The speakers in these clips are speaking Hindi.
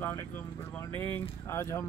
वालेकुम गुड मॉर्निंग आज हम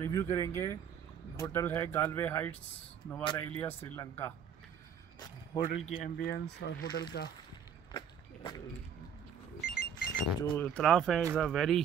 रिव्यू करेंगे होटल है Galway heights Nuwara Eliya Sri Lanka hotel की एम्बियंस और होटल का जो इतराफ़ है इज़ अ वेरी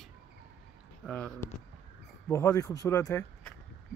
बहुत ही खूबसूरत है,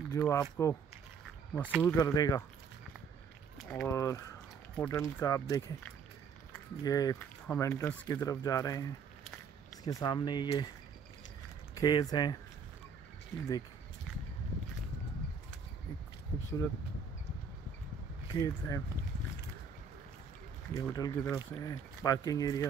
जो आपको मसूर कर देगा। और होटल का आप देखें, ये हम एंट्रेंस की तरफ़ जा रहे हैं। इसके सामने ये खेत हैं। देखिए एक खूबसूरत खेत है। ये होटल की तरफ़ से है। पार्किंग एरिया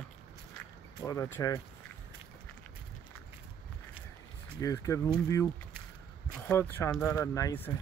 बहुत अच्छा है। ये इसके रूम व्यू बहुत शानदार और नाइस है।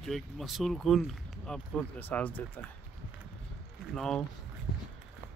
जो एक मसूर गुन आपको एहसास देता है। Now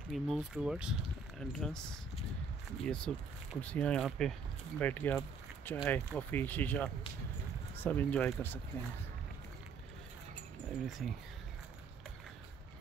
we move towards entrance ये सब कुर्सियाँ यहाँ पे बैठ के आप चाय, कॉफ़ी, शीशा सब इंजॉय कर सकते हैं। एवरीथिंग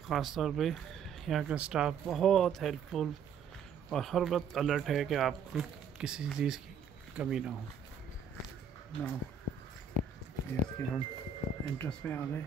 ख़ास तौर पे यहाँ का स्टाफ बहुत हेल्पफुल और हर वक्त अलर्ट है कि आपको किसी चीज़ की कमी ना हो। ना हो इसके हम इंटरेस्ट में आ गए।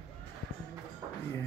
ये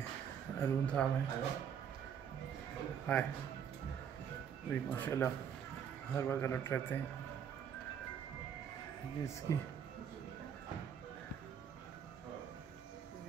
अरुण साहब हैं। हाय माशाल्लाह। हर वक्त अलर्ट रहते हैं। इसकी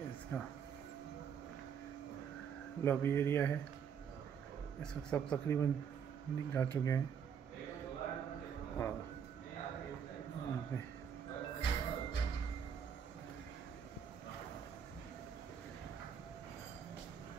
इसका लॉबी एरिया है। इस वक्त सब तकरीबन जा चुके हैं। और यहाँ पे।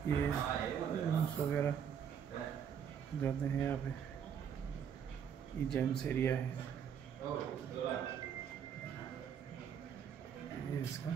ये वगैरह जाते हैं यहाँ पे। ये जेम्स एरिया है। ये इसका।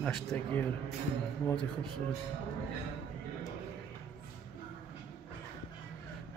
नाश्ते की बहुत ही खूबसूरत।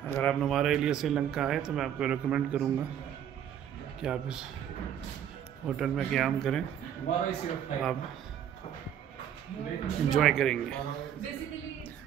अगर आप हमारे लिए श्रीलंका आए तो मैं आपको रिकमेंड करूँगा कि आप इस होटल में क्याम करें। आप इंजॉय करेंगे।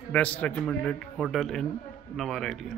best recommended hotel in Navar area.